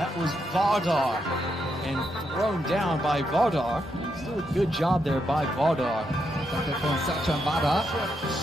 That was Vardar. And thrown down by Vardar. Still a good job there by Vardar. Danke von Sercan Vardar.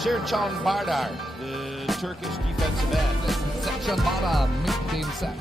Sercan Vardar, the Turkish defensive end. Sercan Vardar mit dem Sack.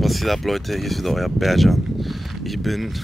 Was geht ab, Leute? Hier ist wieder euer Berjan. Ich bin,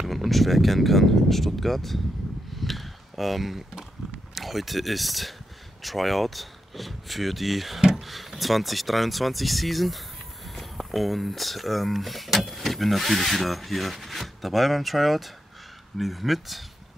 wie man unschwer erkennen kann, in Stuttgart. Ähm, heute ist Tryout für die 2023 Season und ähm, ich bin natürlich wieder hier dabei beim Tryout. Nehme mit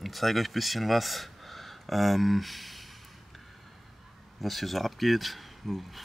und zeige euch ein bisschen was, ähm, was hier so abgeht.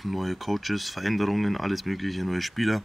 Neue Coaches, Veränderungen, alles mögliche, neue Spieler.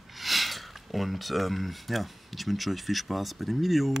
Und ähm, ja, ich wünsche euch viel Spaß bei dem Video.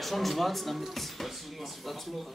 Schon schwarz, damit dazu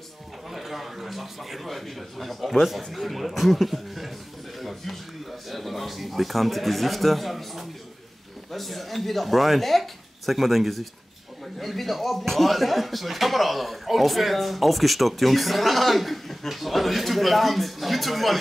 Was? Bekannte Gesichter. Weißt du, so entweder all Brian. Zeig mal dein Gesicht. entweder all black, ja? Auf, aufgestockt, Jungs. YouTube Money.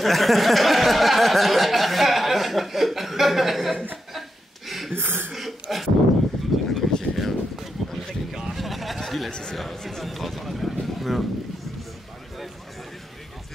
Wie letztes Jahr, das ist jetzt ein paar Sachen. Ja.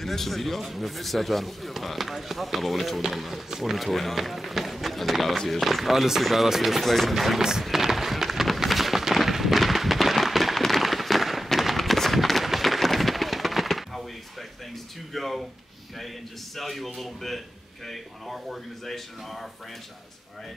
Nimmst du Video? Sertan, Ah, aber ohne Ton dann. ne? ohne Ton. Ja. Also egal, was wir hier sprechen. Alles egal, was wir sprechen. Ich finde es how we expect things to go, okay, and just sell you a little bit, okay, on our organization and our franchise, all right?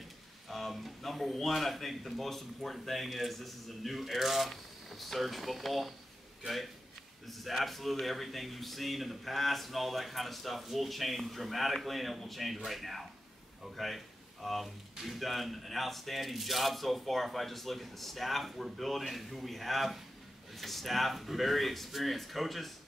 Um, number one, I think the most important thing is this is a new era of surge football, okay? This is absolutely everything you've seen in the past and all that kind of stuff will change dramatically and it will change right now, okay? Um, we've done an outstanding job so far. If I just look at the staff we're building and who we have, it's a staff of very experienced coaches,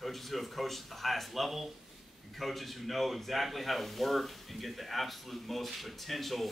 coaches who have coached at the highest level, and coaches who know exactly how to work and get the absolute most potential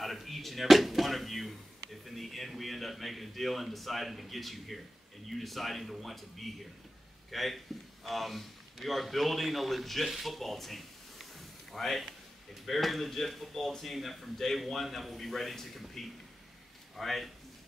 out of each and every one of you if in the end we end up making a deal and deciding to get you here and you deciding to want to be here. Okay? Um, we are building a legit football team. All right? A very legit football team that from day one that will be ready to compete. All right?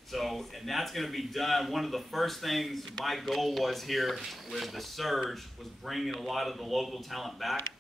So, and that's going to be done. One of the first things my goal was here with the Surge was bringing a lot of the local talent back,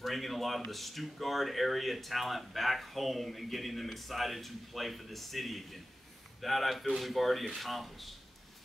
bringing a lot of the Stuttgart area talent back home and getting them excited to play for the city again. That I feel we've already accomplished.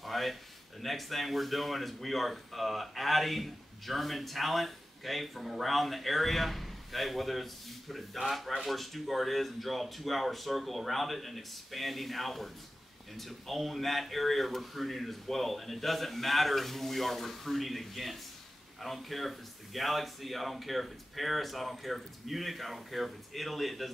All right. The next thing we're doing is we are uh, adding German talent, okay, from around the area. Okay, whether it's you put a dot right where Stuttgart is and draw a two-hour circle around it and expanding outwards and to own that area recruiting as well. And it doesn't matter who we are recruiting against. I don't care if it's the Galaxy, I don't care if it's Paris, I don't care if it's Munich, I don't care if it's Italy, it does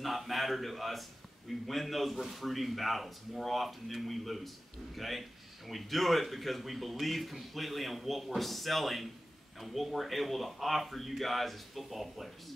not matter to us. We win those recruiting battles more often than we lose. Okay? And we do it because we believe completely in what we're selling and what we're able to offer you guys as football players.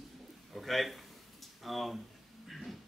Okay? Um,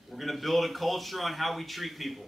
we're going to build a culture on how we treat people.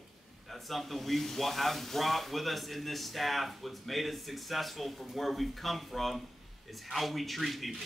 That's something we have brought with us in this staff. What's made us successful from where we've come from is how we treat people.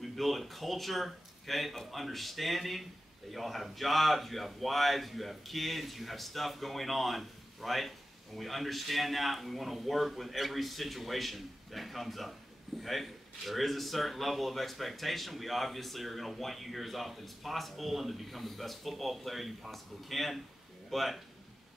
We build a culture, okay, of understanding that y'all have jobs, you have wives, you have kids, you have stuff going on, right? And we understand that and we want to work with every situation that comes up, okay? There is a certain level of expectation. We obviously are going to want you here as often as possible and to become the best football player you possibly can. But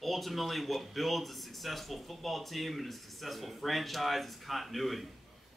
ultimately what builds a successful football team and a successful franchise is continuity.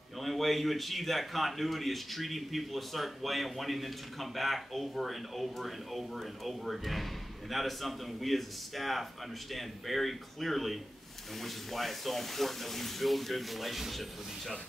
The only way you achieve that continuity is treating people a certain way and wanting them to come back over and over and over and over again. And that is something we as a staff understand very clearly, and which is why it's so important that we build good relationships with each other.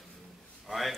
All right?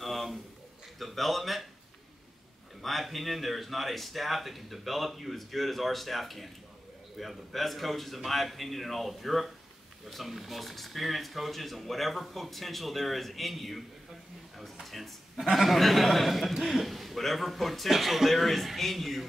Um, development, in my opinion, there is not a staff that can develop you as good as our staff can. We have the best coaches, in my opinion, in all of Europe. We're some of the most experienced coaches, and whatever potential there is in you, that was intense. whatever potential there is in you,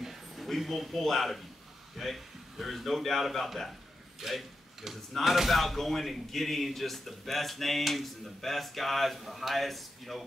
we will pull out of you. Okay? There is no doubt about that. Okay? Because it's not about going and getting just the best names and the best guys with the highest, you know,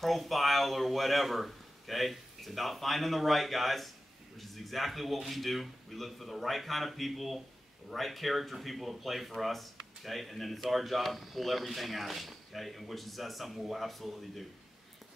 profile or whatever. Okay? It's about finding the right guys which is exactly what we do. We look for the right kind of people, the right character people to play for us, okay? And then it's our job to pull everything out of them, okay? And which is that's something we'll absolutely do,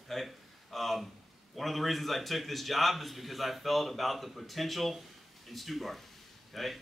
okay? Um, one of the reasons I took this job is because I felt about the potential in Stuttgart, okay?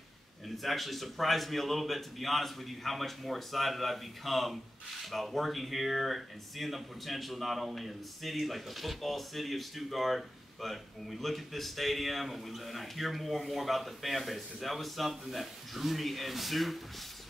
And it's actually surprised me a little bit, to be honest with you, how much more excited I've become about working here and seeing the potential not only in the city, like the football city of Stuttgart, but when we look at this stadium and, we, and I hear more and more about the fan base, because that was something that drew me into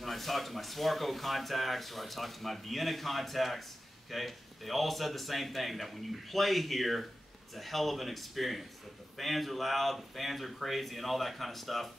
when I talked to my Swarco contacts or I talked to my Vienna contacts, okay, they all said the same thing, that when you play here, it's a hell of an experience, fans are loud, the fans are crazy, and all that kind of stuff.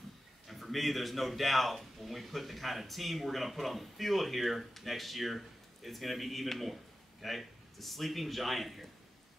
And for me, there's no doubt when we put the kind of team we're going to put on the field here next year, it's going to be even more. Okay? It's a sleeping giant here.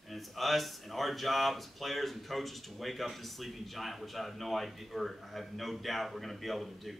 And it's us and our job as players and coaches to wake up this sleeping giant, which I have no idea, or I have no doubt we're going to be able to do.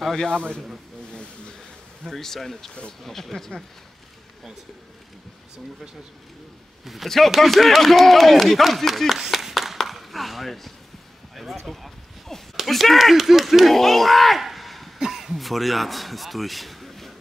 Aber wir arbeiten. Let's go, come, come, go! Come, Vorderjahrt ist durch.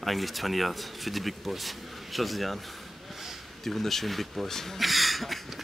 Eigentlich 20 Yard für die Big Boys. Schau sie dir an. Die wunderschönen Big Boys.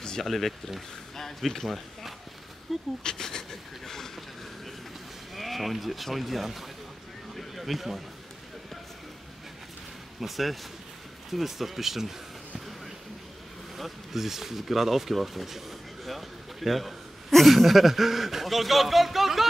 Die sich alle wegdrehen. Wink mal. Schau ihn dir, schau ihn dir an. Wink mal. Marcel, du bist doch bestimmt. Du siehst gerade aufgewacht aus. Ja? Ja?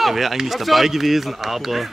Er wäre eigentlich dabei gewesen, aber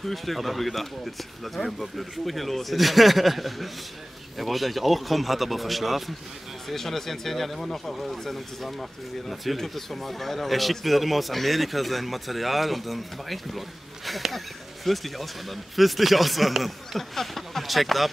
Frühstück und haben wir gedacht, jetzt lassen wir ein paar blöde Sprüche los. er wollte eigentlich auch kommen, hat aber verschlafen. Ich sehe schon, dass ihr in zehn Jahren immer noch eure Sendung zusammen macht. Irgendwie dann Natürlich. YouTube das Format weiter. Er schickt mir dann immer aus Amerika sein Material und dann Mach echt einen Blog. Fürstlich auswandern. fürstlich auswandern. Checkt ab,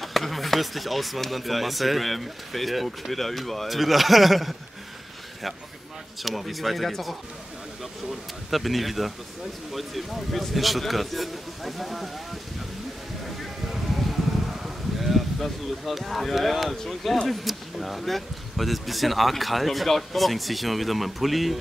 fürstlich auswandern von Ja, Marcel. Instagram, Facebook, Twitter, überall. Twitter. ja, schau mal, wie es weitergeht. Da bin ich wieder. In Stuttgart. Ja, heute ist ein bisschen arg kalt, deswegen ziehe ich immer wieder meinen Pulli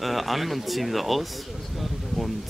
äh, an und ziehe ihn wieder aus. Und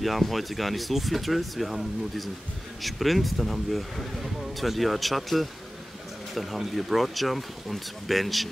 wir haben heute gar nicht so viel Drills, wir haben nur diesen Sprint, dann haben wir 20 Yard Shuttle, dann haben wir Broad Jump und Benchen.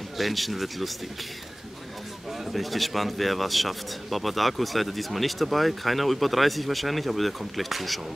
Und Benchen wird lustig. Da bin ich gespannt, wer was schafft. Babadako ist leider diesmal nicht dabei, keiner über 30 wahrscheinlich, aber der kommt gleich zuschauen.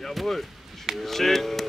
Jawohl. Schön.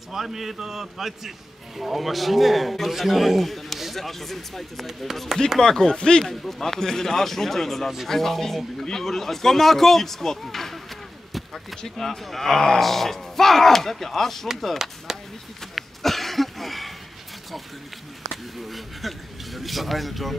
Zwei Meter 13. Oh, Maschine. Flieg, Marco, flieg! Marco, zu den Arsch runter, wenn du landest. Wie würde als Komm, Marco! Deep squatten. Pack die Chicken Ah, shit. Fuck! Sag ja, Arsch runter. Eine Jump.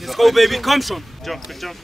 Let's go, baby, komm schon. Jump, good jump.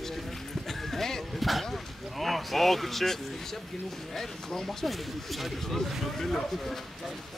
Oh, good shit.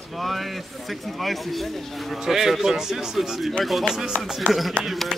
Zwei, 36. Hey, Consistency. Consistency is key, man.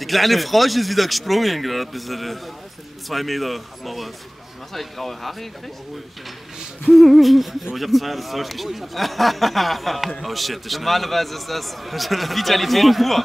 Die kleine Frosch ist wieder gesprungen gerade bis er zwei Meter noch was. Was habe ich graue Haare gekriegt? Oh, ich habe zwei Jahre Deutsch gespielt. Oh shit, das. Normalerweise ist das Vitalität pur.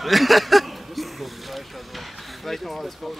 Vielleicht noch alles Foto.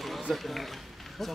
Let's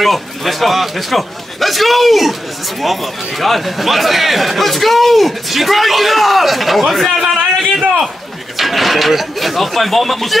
go, let's go, let's go. Let's go! Das ist Warm-up. Egal. Let's go! Break it up! Komm, Servan, einer geht noch. Auch beim Warm-up muss...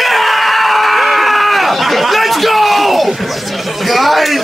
Let's go! Nein!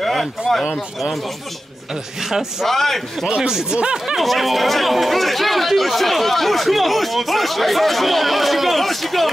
Arms, Arms, Arms. Was? Nein! Push, push, push, push, push, push, push, push, push, push, push, push, push, push, push, push, push, push, push, Geil!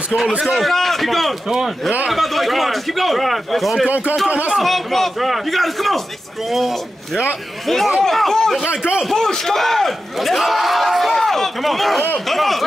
Let's go, let's go. Keep going. Come on. Yeah. Come on, come on, just keep going. Komm, komm, komm, komm, hast du. Come on. You got it, come on. Let's go. Ja. Come on, come on. Rein, komm. Push, come on. Let's go. Come on! Come on! Come on!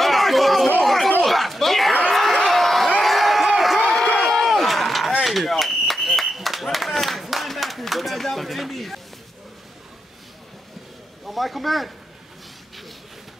Command.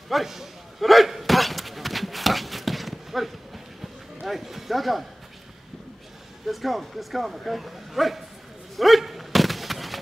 Ready. Ready. Ready. Hey, down, down. Just calm, just calm, okay? Ready. Ready.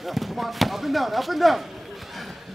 Yeah, come on, up and down, up and down.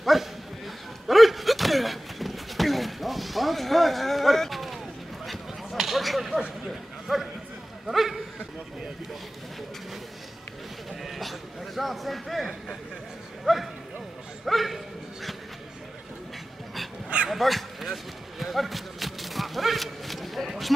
Ready. Ready. No, punch, punch. Ready. First, first, first. Ready. Ready. Next round, same thing.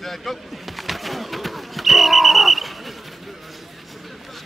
Sehr gut.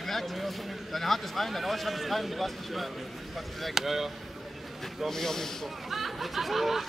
Gemerkt? Deine Hand ist rein, dein Ausschlag ist rein und du hast nicht mehr. Kannst direkt. Ja, ja. Da mich auch nicht gekommen. Ist er raus.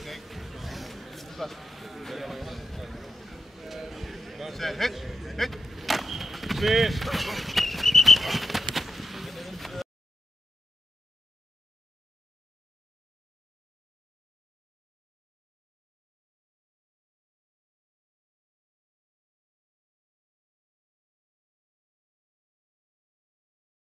Okay. Super. Hit, hit. Fisch.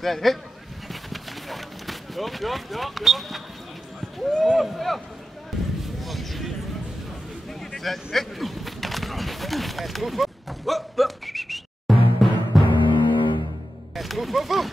Sehr, hit. Ja, ja, ja, ja. Sehr, hit. Er ist gut. Er ist gut, gut, gut.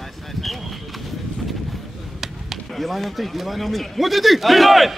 D-line on T, D-line on me. One, two, three. D-line!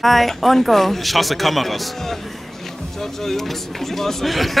Drei und go. Ich hasse Kameras.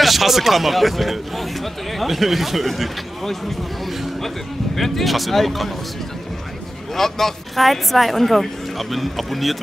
Ich hasse Kameras. Ich hasse immer noch Kameras. Drei, zwei und go. Abon abonniert,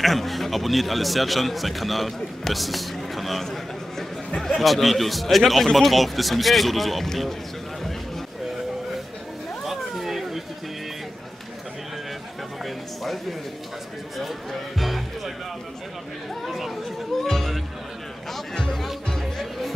abonniert alles Serjan, sein Kanal, bestes Kanal. Gute Videos. Ich Ich bin auch immer gefunden. drauf, deswegen müsst ihr so oder so abonnieren.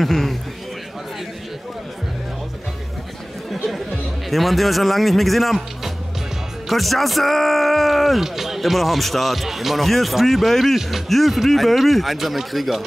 Jemand, den wir schon lange nicht mehr gesehen haben. Coach Justin! Immer noch am Start. Immer noch Year am Start. 3, Baby! Year 3, Baby! Einsame Krieger.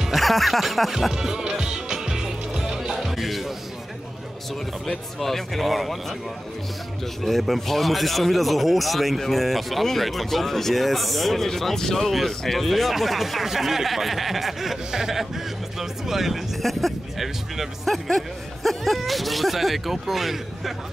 So gefletzt war Ey, beim Paul muss ich schon wieder so hochschwenken, ey. Hast du Upgrade von GoPro? Yes. 20 Euro ist Ja, Was glaubst du eigentlich? Ey, wir spielen ein bisschen hin und her. So mit seiner GoPro in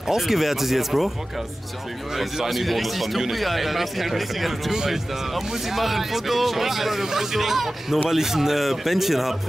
Aufgewertet jetzt, Bro. Und seine Bonus von Munich. Ey, mach kein richtiges Tuch. Da muss ich machen ein Foto, muss ich ein Foto. Nur weil ich ein äh, Bändchen hab.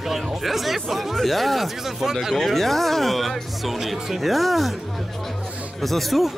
Ja, Von der GoPro Ja. zur Sony. Ja. Was hast du?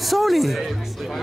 Sony.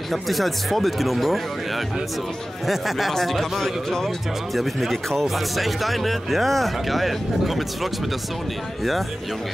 Ich hab dich als Vorbild genommen, Bro. Ja, gut so. Wem hast du die Kamera geklaut? Die habe ich mir gekauft. Das ist echt deine? Ja. Geil. Komm, jetzt vlogs mit der Sony. Ja. Junge,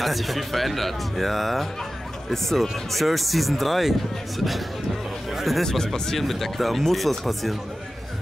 hat sich viel verändert. Ja. Ist so. Search Season 3. Da muss was passieren mit der Da muss was passieren.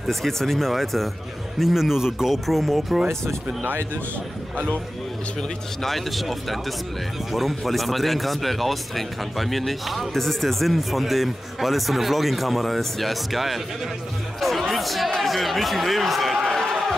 Das geht so nicht mehr weiter. Nicht mehr nur so GoPro, MoPro. Weißt du, ich bin neidisch. Hallo? Ich bin richtig neidisch auf dein Display. Warum? Weil Weil man verdrehen dein kann? Display rausdrehen kann. Bei mir nicht. Das ist der Sinn von dem, weil es so eine Vlogging-Kamera ist. Ja, ist geil. Diese München Ravens, Alter.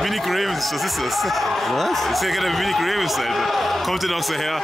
Munich Ravens, was ist das? Was? Ich sehe gerade Munich Ravens, Alter. Kommt der noch so her?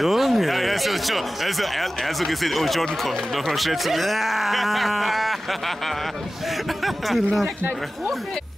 Junge. Ja, er ist so, schon- er ist so, er, er hat so gesehen, oh, Jordan kommt. Noch mal schnell zu mir.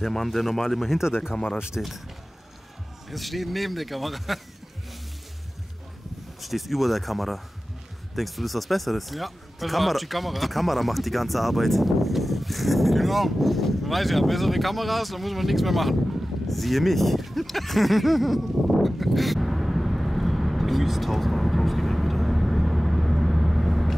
Der Mann, der normal immer hinter der Kamera steht. Jetzt steht neben der Kamera. Stehst über der Kamera. Denkst du, das ist was Besseres? Ja. Die Kamera, die Kamera. die Kamera macht die ganze Arbeit. Genau. Man weiß ja, bessere Kameras, dann muss man nichts mehr machen. Siehe mich. Luis 1000 Euro draufgegeben wieder.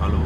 Hallo.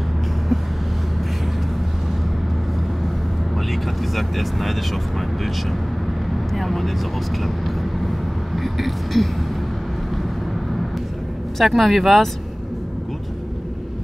Malik hat gesagt, er ist neidisch auf meinen Bildschirm. Ja, wenn man den so ausklappen kann. Sag mal, wie war's? Gut.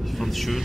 Ich fand's schön.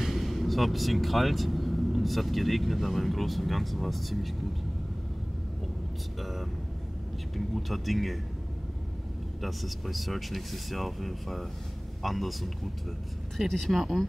Es war ein bisschen kalt und es hat geregnet, aber im Großen und Ganzen war es ziemlich gut. Und ähm, ich bin guter Dinge, dass es bei Search nächstes Jahr auf jeden Fall anders und gut wird. Dreh dich mal um.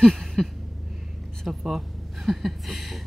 Super. Super.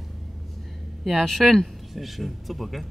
Ja, schön. Sehr schön. Super, gell?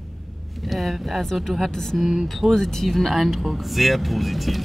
Äh, also du hattest einen positiven Eindruck. Sehr positiv.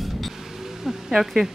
Ja, okay.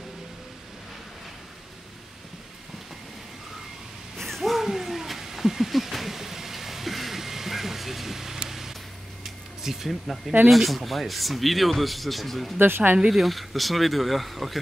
Sie filmt, nachdem Lenny, die schon vorbei Ist ist. das ein Video oder ist das jetzt ein Bild? Das ist ein Video. Das ist ein Video, ja, okay.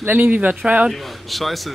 Lenny, wie war Tryout? Scheiße.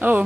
Oh,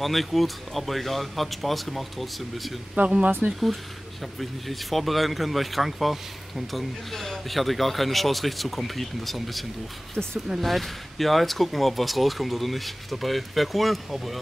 War nicht gut, aber egal. Hat Spaß gemacht trotzdem ein bisschen. warum war es nicht gut? Ich habe mich nicht richtig vorbereiten können, weil ich krank war. Und dann, ich hatte gar keine Chance, richtig zu competen. Das war ein bisschen doof. Das tut mir leid. Ja, jetzt gucken wir, ob was rauskommt oder nicht. Dabei wäre cool, aber ja.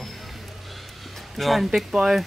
Du Ja. ein Big Boy.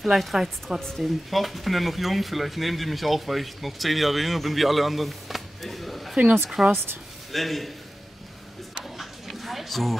Vielleicht reicht's trotzdem. Ich hoffe, ich bin ja noch jung. Vielleicht nehmen die mich auch, weil ich noch zehn Jahre jünger bin wie alle anderen. Fingers crossed. So,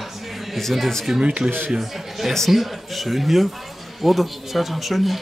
wir sind jetzt gemütlich hier essen. Schön hier. Oder? Seid ihr schön hier?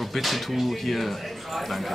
Oh, bitte tu hier. Danke.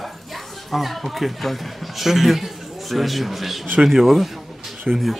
Ah, okay, danke. Schön hier. Sehr Schön schön, hier. schön. Hier, oder? Schön hier.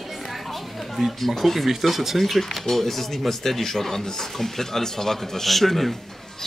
Wie, mal gucken, wie ich das jetzt hinkriege. Oh, es ist nicht mal Steady Shot an, das ist komplett alles verwackelt wahrscheinlich. Schön oder? hier.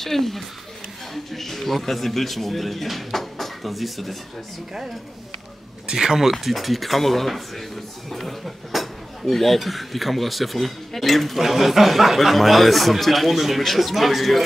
Schön hier. Du kannst den Bildschirm umdrehen. Dann siehst du dich. Die Kamera, die, die Kamera. Oh wow, die Kamera ist sehr verrückt. Leben Mein Essen.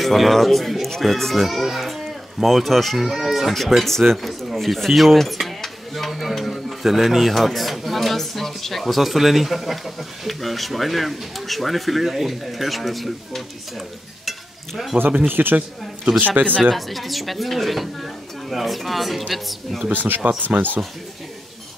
Salat, Spätzle, Maultaschen und Spätzle. Fifio. Der Lenny hat. Was hast du, Lenny? Äh, Schweine, Schweinefilet und Kässpätzle. Was habe ich nicht gecheckt? Du bist Ich Spätzle. gesagt, dass ich das Spätzle bin. Das war ein Witz. Du bist ein Spatz, meinst du?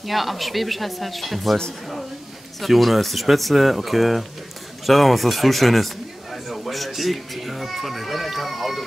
Ja, aber Schwäbisch heißt halt Spätzle. Ich weiß. Fiona ist das Spätzle, okay. Stefan, was hast du Schönes?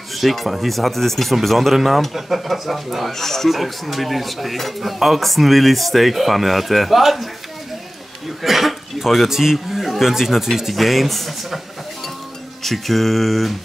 Steakpfanne. Hieß, hatte das nicht so einen besonderen Namen? Ochsenwilli Steak. Ochsenwilli Steakpfanne hat er. Tolga T gönnt sich natürlich die Gains. Chicken.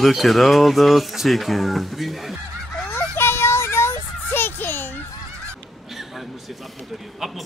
Look at all those chicken.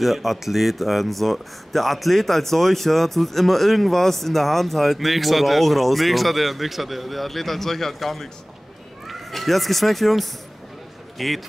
Der Athlet, ein so der Athlet als solcher tut immer irgendwas in der Hand halten, Nix wo hat er. rauskommt. Nix hat er, nix hat er. Der Athlet als solcher hat gar nichts. Wie hat's geschmeckt, Jungs? Geht.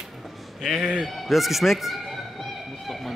Hey. Wie hat's geschmeckt?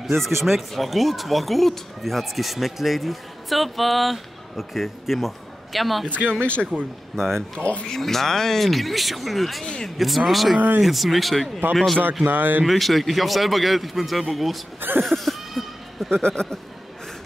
Wie hat's geschmeckt? War gut, war gut. Wie hat's geschmeckt, Lady? Super. Okay, geh mal. Gerne mal. Jetzt gehen wir einen Milchshake holen. Nein. Doch, wie ein Milchshake. Nein. Geh einen Milchshake holen jetzt. Jetzt ein Milchshake. Jetzt ein Milchshake. Papa Milchshake. sagt nein. Ein Milchshake. Ich hab selber Geld, ich bin selber groß.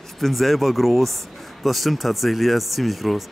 Ich bin selber groß. Das stimmt tatsächlich, er ist ziemlich groß.